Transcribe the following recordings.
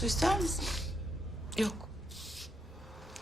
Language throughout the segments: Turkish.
Su ister misin? Yok.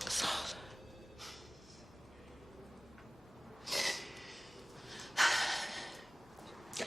Sağ ol.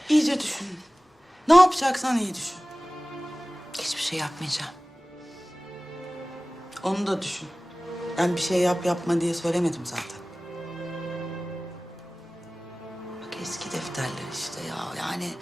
İyice düşün. Ne yapacaksan iyi düşün. Hiçbir şey yapmayacağım. Onu da düşün. Ben bir şey yap yapma diye söylemedim zaten. Bak eski defterler işte ya. Yani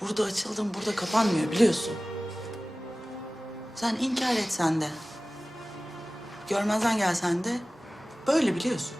burada açıldım burada kapanmıyor biliyorsun. Sen inkar etsen de, görmezden gelsen de böyle biliyorsun.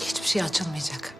Hiçbir şey açılmayacak.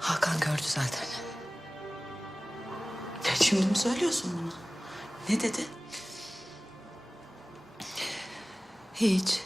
Hakan gördü zaten. Ya Şimdi mi söylüyorsun bunu? Ne dedi? Hiç.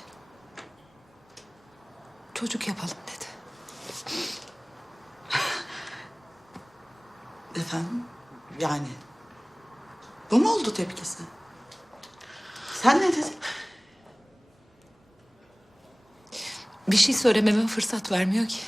Çocuk yapalım dedi. Efendim? Yani bu mu oldu tepkisi? Sen ne dedin? Bir şey söylememe fırsat vermiyor ki.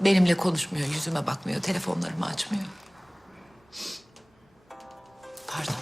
Benimle konuşmuyor, yüzüme bakmıyor, telefonlarımı açmıyor. Pardon.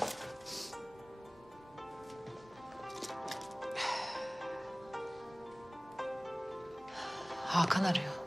Hakan arıyor.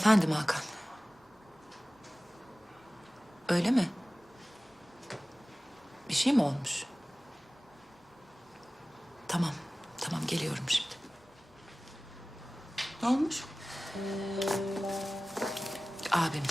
Efendim Hakan. Öyle mi? Bir şey mi olmuş? Tamam, tamam geliyorum şimdi. Ne olmuş? Abim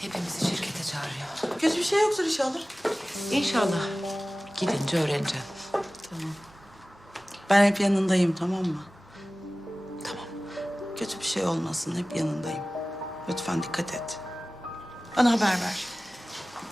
hepimizi şirkete çağırıyor. Kötü bir şey yoktur inşallah. İnşallah gidince öğreneceğim. Tamam. Ben hep yanındayım tamam mı? Tamam. Kötü bir şey olmasın hep yanındayım. Lütfen dikkat et. Bana haber ver.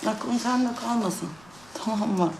Aklın sende kalmasın. Tamam mı?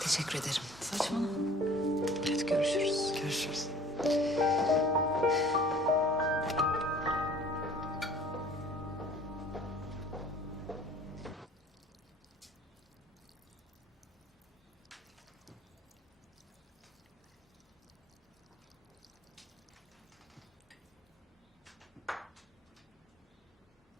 Teşekkür ederim. Saçmalama. Hadi görüşürüz. Görüşürüz.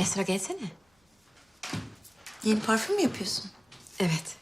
Esra gelsene. Yeni parfüm mü yapıyorsun? Evet.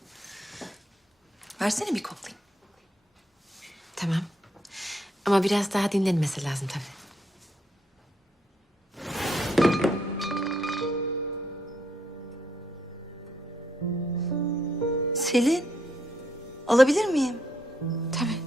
Versene bir koklayayım. Tamam. Ama biraz daha dinlenmesi lazım tabii. Selin. Alabilir miyim? Tabii.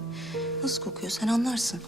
Nasıl kokuyor sen anlarsın.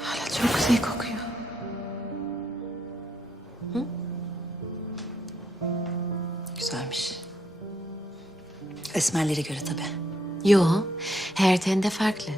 Hala çok güzel kokuyor. Güzelmiş. Esmerlere göre tabii. Yo, her tende farklı.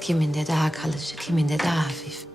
Kiminde daha kalıcı, kiminde daha hafif.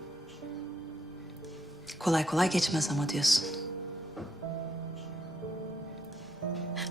Kolay kolay geçmez ama diyorsun.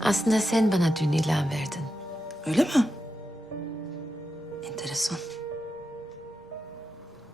Aslında sen bana dün ilan verdin. Öyle mi? Enteresan.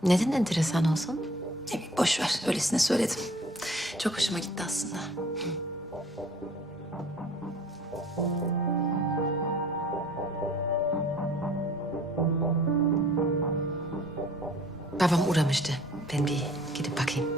Neden enteresan olsun? Ne bileyim boş ver. Öylesine söyledim. Çok hoşuma gitti aslında. Babam uğramıştı. Ben bir gidip bakayım.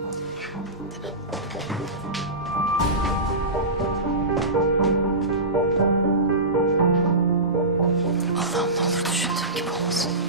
Allah'ım ne olur düşündüğüm gibi olmasın.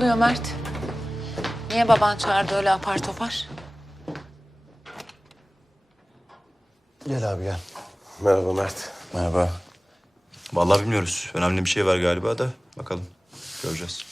Oluyor Mert? Niye baban çağırdı öyle apar topar? Gel abi gel. Merhaba Mert. Merhaba. Vallahi bilmiyoruz. Önemli bir şey var galiba da. Bakalım. Göreceğiz.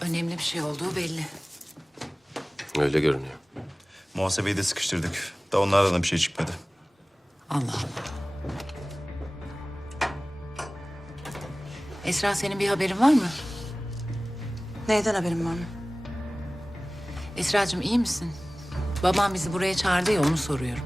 Önemli bir şey olduğu belli. Öyle görünüyor. Muhasebeyi de sıkıştırdık. Da onlardan da bir şey çıkmadı. Allah Allah. Esra senin bir haberin var mı? Neyden haberin var mı? Esracığım iyi misin? Babam bizi buraya çağırdı ya onu soruyorum.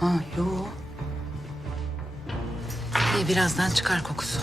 Ha yo. İyi birazdan çıkar kokusu.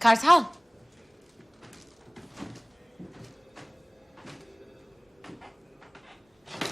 Kartal.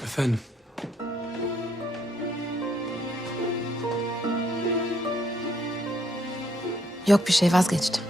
Efendim? Yok bir şey vazgeçtim.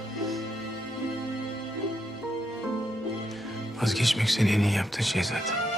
Vazgeçmek senin en iyi yaptığın şey zaten.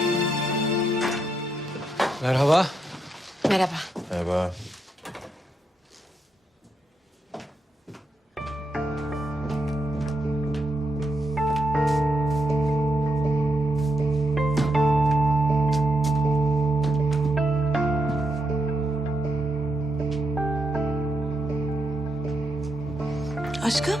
Aşkım.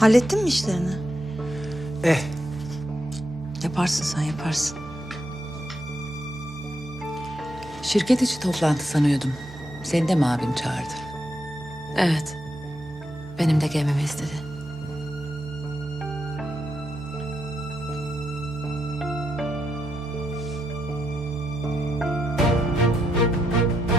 Hallettin mi işlerini? Eh. Yaparsın sen yaparsın. Şirket içi toplantı sanıyordum. Seni de mi abin çağırdı? Evet. Benim de gelmemi istedi.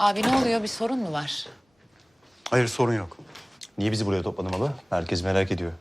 Abi ne oluyor bir sorun mu var? Hayır sorun yok. Niye bizi buraya topladın baba? Herkes merak ediyor.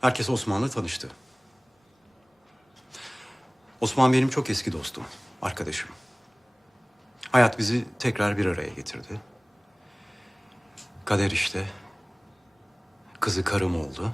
Herkes Osman'la tanıştı. Osman benim çok eski dostum, arkadaşım. Hayat bizi tekrar bir araya getirdi. Kader işte. Kızı karım oldu.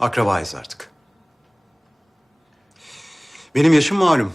Akrabayız artık. Benim yaşım malum.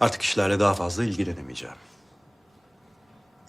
Artık işlerle daha fazla ilgilenemeyeceğim.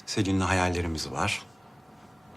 Seninle hayallerimiz var.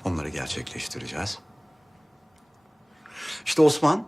Onları gerçekleştireceğiz. İşte Osman,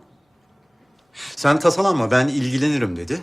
sen tasalanma ben ilgilenirim dedi.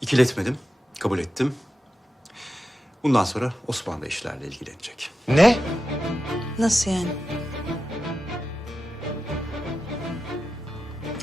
İkiletmedim, kabul ettim. Bundan sonra Osman da işlerle ilgilenecek. Ne? Nasıl yani?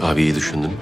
Abi iyi düşündün.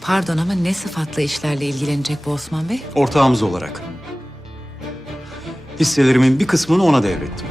Pardon ama ne sıfatla işlerle ilgilenecek bu Osman Bey? Ortağımız olarak. Hisselerimin bir kısmını ona devrettim.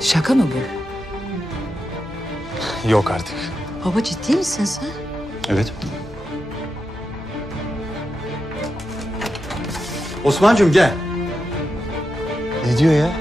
Şaka mı bu? Yok artık. Baba ciddi misin sen? Evet. Osman'cığım gel. Ne diyor ya?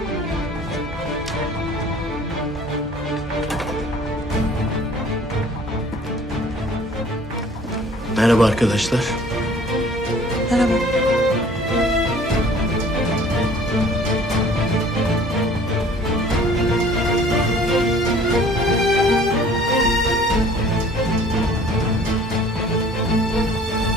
Merhaba arkadaşlar. Merhaba.